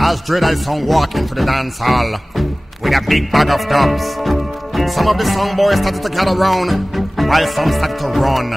as Dread Eye Sound walk into the dance hall with a big bag of dubs. Some of the song boys started to gather round, while some started to run.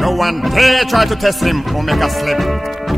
No one dare try to test him or make a slip.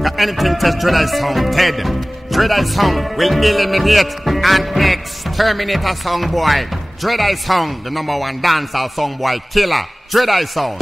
Got anything test Dread Eye Sound dead. Dread Eye Sound will eliminate and exterminate a song boy. Dread Eye Sound, the number one dancer song boy killer. Dread Eye Sound.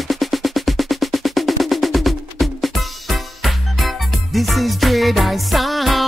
This is Dread Eye Sound.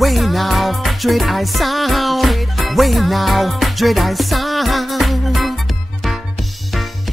Way now, Dread Eye Sound. Way now, Dread Eye Sound.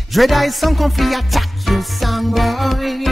Dread Eye Sound come fi attack you, song boy.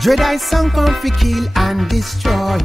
Dread Eye Sound come fi kill and destroy.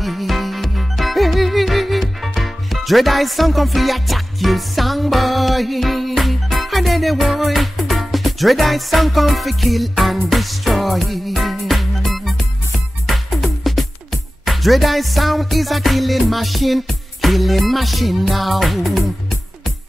Dread Eye Sound come fi attack you, song boy. And want. Dread Eye Sound come fi kill and destroy. Dread Eye Sound is a killing machine, killing machine now.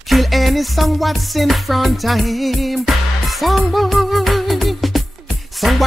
Kill any song what's in front of him. Song boy,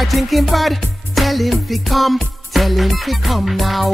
thinking bad, tell him fi come, tell him fi come now.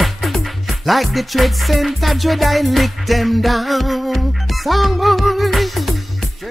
Like the trade center, Dread Eye lick them down. Song boy,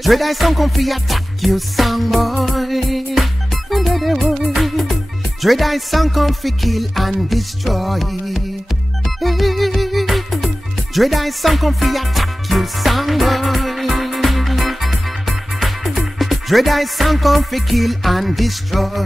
Dread Eye Sound come fi attack you, song boy. Dread Eye Sound come fi kill and destroy. Dread Eye Sound come fi attack you, song boy. Dread Eye Sound come fi kill and destroy.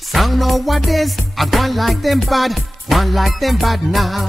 Sound nowadays, I go like them bad, one like them bad now.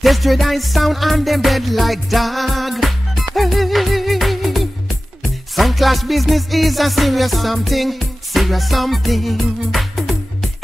This Dread Eye Sound and them dead like dog. Hey. Some clash business is a serious something, serious something.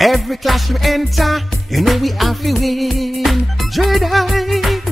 Every clash you enter, you know we have to win. Dread Eye,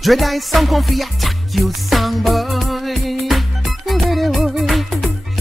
Dread Eye Sound come fi attack you, song boy.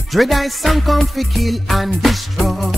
Dread Eye Sound come fi kill and destroy.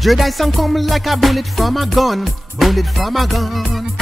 Dread Eye Sound come like a bullet from a gun, bullet from a gun.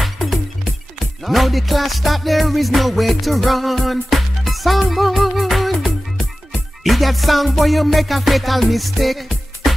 Now the clash stop, there is nowhere to run. Song boy, idiot song boy, you make a fatal mistake,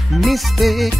mistake.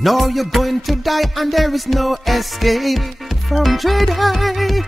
Now you're going to die and there is no escape from Dread Eye.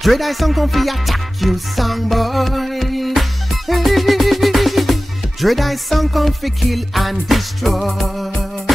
Dread Eye Sound come fi attack you, song boy. Hey. Dread Eye Sound come fi kill and destroy.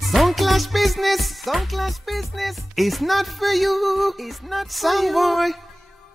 Some clash business, some clash business. It's not for you, it's not Some boy,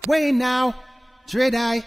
way now, Dread Eye.